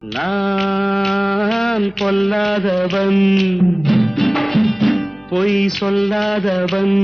நான் பொல்லாதவன் பொய் சொல்லாதவன்.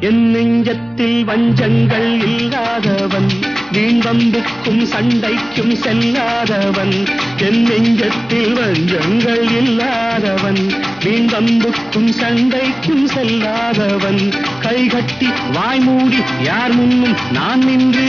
என் நெஞ்சத்தில் வஞ்சங்கள் இல்லாதவன் வீண்வம்புக்கும் சண்டைக்கும் செல்லாதவன். என் நெஞ்சத்தில் வஞ்சங்கள் இல்லாதவன் வீண்வம்புக்கும் சண்டைக்கும் செல்லாதவன். கைகட்டி வாய்மூடி யார் முன்னும் நான் நின்று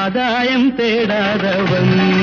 ஆதாயம் தேடாதவன்.